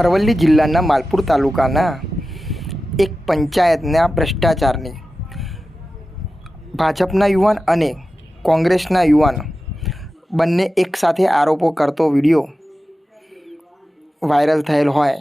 અરવલ્લી જિલ્લાના માલપુર તાલુકાના એક પંચાયતના ભ્રષ્ટાચારની ભાજપના યુવાન અને કોંગ્રેસના યુવાન બંને એકસાથે આરોપો કરતો વીડિયો વાયરલ થયેલ હોય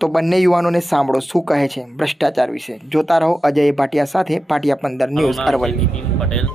તો બંને યુવાનોને સાંભળો. શું કહે છે ભ્રષ્ટાચાર વિશે? જોતા રહો અજય ભાટિયા સાથે ભાટિયા પંદર ન્યૂઝ અરવલ્લી. પટેલ.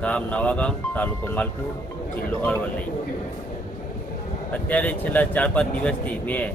ગામ નવાગામ તાલુકો માલપુર જિલ્લો અરવલ્લી. અત્યારે છેલ્લા ચાર પાંચ દિવસથી મેં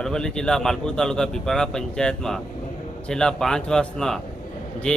અરવલ્લી જિલ્લા માલપુર તાલુકા પીપાળા પંચાયતમાં છેલ્લા પાંચ વર્ષના જે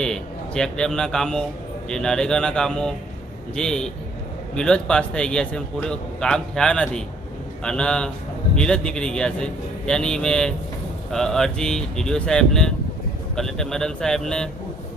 ચેકડેમના કામો, જે નરેગાના કામો, જે બિલો જ પાસ થઈ ગયા છે પૂરું કામ થયા નથી અને બિલ જ નીકળી ગયા છે. તેની મેં અરજી ડીડીઓ સાહેબને, કલેક્ટર મેડમ સાહેબને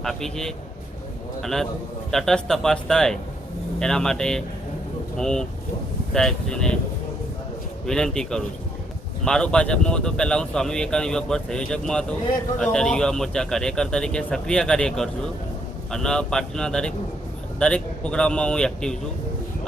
આપી છે અને તટસ્થ તપાસ થાય એના માટે હું સાહેબશ્રીને વિનંતી કરું છું. મારો ભાજપમાં હતો, પહેલાં હું સ્વામી વિવેકાનંદ યુવા બોર્ડ સંયોજકમાં હતો. અત્યારે યુવા મોરચા કાર્યકર તરીકે સક્રિય કાર્યકર છું. અને પાર્ટીના દરેક દરેક પ્રોગ્રામમાં હું એક્ટિવ છું.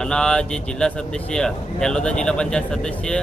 અને જે જિલ્લા સદસ્ય હેલોદા જિલ્લા પંચાયત સદસ્ય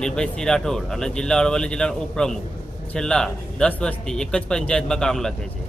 નિર્ભયસિંહ રાઠોડ અને જિલ્લા અરવલ્લી જિલ્લાના ઉપપ્રમુખ છેલ્લા દસ વર્ષથી એક જ પંચાયતમાં કામ લખે છે.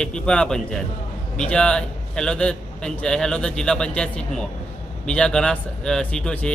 એ પીપળા પંચાયત. બીજા હેલોદર પંચાયત હેલોદર જિલ્લા પંચાયત સીટમાં બીજા ઘણા સીટો છે,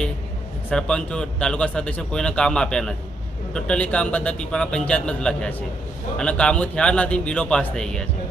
સરપંચો, તાલુકા સદસ્યો કોઈને કામ આપ્યા નથી. ટોટલી કામ બધા પીપળા પંચાયતમાં જ લખ્યા છે. અને કામો થયા નથી, બિલો પાસ થઈ ગયા છે.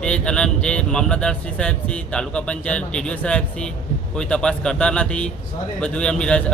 તે અને જે મામલતદાર શ્રી સાહેબ શ્રી તાલુકા પંચાયત, ટીડીઓ સાહેબ શ્રી કોઈ તપાસ કરતા નથી. બધું એમની રજ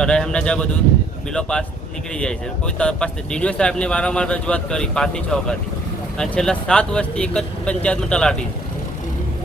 જ બધું બિલો પાસ નીકળી જાય છે. કોઈ તપાસ ટીડીઓ સાહેબને વારંવાર રજૂઆત કરી, પાંચથી છ વખતથી. અને છેલ્લા સાત વર્ષથી એક જ પંચાયતમાં તલાટી છે.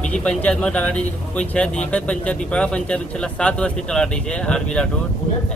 બીજી પંચાયતમાં તલાટી કોઈ છે એક જ પંચાયત, પીપળા પંચાયત છેલ્લા સાત વર્ષથી તલાટી છે, આરબી રાઠોડ.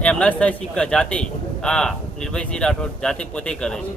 એમના સાહેબ સિક્કા જાતે. આ નિર્ભયસિંહ રાઠોડ જાતે પોતે કરે છે.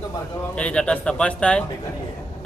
ત્યારે તટસ્થ તપાસ થાય.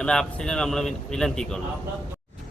અને આપશ્રીને હમણાં વિનંતી કરું.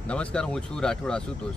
નમસ્કાર, હું છું રાઠોડ આશુતોષ.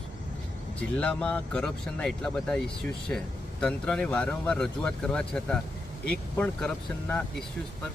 જિલ્લામાં કરપ્શનના એટલા બધા ઇસ્યુઝ છે. તંત્રને વારંવાર રજૂઆત કરવા છતાં એક પણ કરપ્શનના ઇસ્યુઝ પર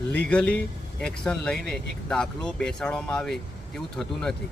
લીગલી એક્શન લઈને એક દાખલો બેસાડવામાં આવે તેવું થતું નથી.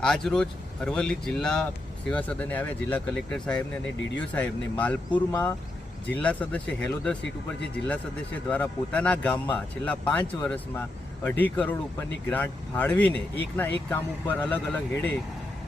આજરોજ અરવલ્લી જિલ્લા સેવા સદને આવ્યા જિલ્લા કલેક્ટર સાહેબને અને ડીડીઓ સાહેબને માલપુરમાં જિલ્લા સદસ્ય હેલોદર સીટ ઉપર જે જિલ્લા સદસ્ય દ્વારા પોતાના ગામમાં છેલ્લા પાંચ વર્ષમાં અઢી કરોડ ઉપરની ગ્રાન્ટ ફાળવીને એકના એક કામ ઉપર અલગ અલગ હેડે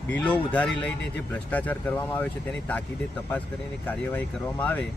બિલો ઉધારી લઈને જે ભ્રષ્ટાચાર કરવામાં આવે છે તેની તાકીદે તપાસ કરીને કાર્યવાહી કરવામાં આવે,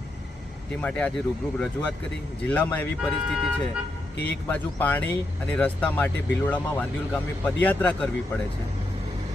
તે માટે આજે રૂબરૂ રજૂઆત કરી. જિલ્લામાં એવી પરિસ્થિતિ છે કે એક બાજુ પાણી અને રસ્તા માટે ભિલોડામાં વાંદિયુલ ગામે પદયાત્રા કરવી પડે છે.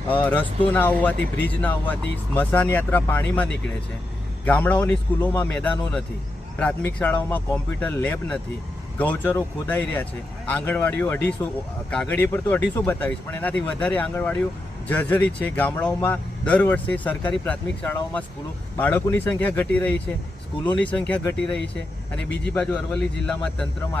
રસ્તો ના હોવાથી, બ્રિજ ના હોવાથી, સ્મશાન યાત્રા પાણીમાં નીકળે છે. ગામડાઓની સ્કૂલોમાં મેદાનો નથી. પ્રાથમિક શાળાઓમાં કોમ્પ્યુટર લેબ નથી. ગૌચરો ખોદાઈ રહ્યા છે. આંગણવાડીઓ અઢીસો કાગળીએ પર તો અઢીસો બતાવીશ પણ એનાથી વધારે આંગણવાડીઓ જર્જરી છે. ગામડાઓમાં દર વર્ષે સરકારી પ્રાથમિક શાળાઓમાં સ્કૂલો, બાળકોની સંખ્યા ઘટી રહી છે. સ્કૂલોની સંખ્યા ઘટી રહી છે. અને બીજી બાજુ અરવલ્લી જિલ્લામાં તંત્રમાં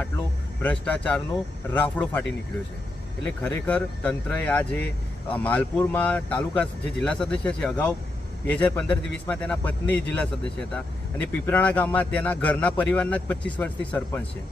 આટલો ભ્રષ્ટાચારનો રાફડો ફાટી નીકળ્યો છે. એટલે ખરેખર તંત્રએ આ જે માલપુરમાં તાલુકા જે જિલ્લા સદસ્ય છે અગાઉ, બે હજાર પંદરથી વીસમાં તેના પત્ની જિલ્લા સદસ્ય હતા. અને પીપરાણા ગામમાં તેના ઘરના પરિવારના જ પચીસ વર્ષથી સરપંચ છે.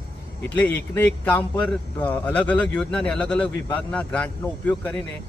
એટલે એકને એક કામ પર અલગ અલગ યોજના અને અલગ અલગ વિભાગના ગ્રાન્ટનો ઉપયોગ કરીને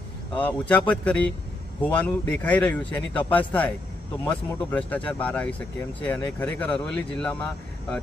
ઉચાપત કરી હોવાનું દેખાઈ રહ્યું છે. એની તપાસ થાય તો મસ્ત મોટો ભ્રષ્ટાચાર બહાર આવી શકે એમ છે. અને ખરેખર અરવલ્લી જિલ્લામાં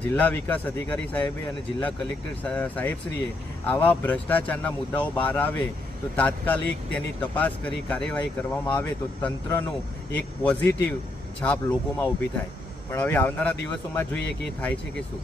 જિલ્લા વિકાસ અધિકારી સાહેબે અને જિલ્લા કલેક્ટર સાહેબશ્રીએ આવા ભ્રષ્ટાચારના મુદ્દાઓ બહાર આવે તો તાત્કાલિક તેની તપાસ કરી કાર્યવાહી કરવામાં આવે તો તંત્રનો એક પોઝિટિવ છાપ લોકોમાં ઊભી થાય. પણ હવે આવનારા દિવસોમાં જોઈએ કે એ થાય છે કે શું?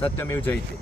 સત્યમેવ જયતે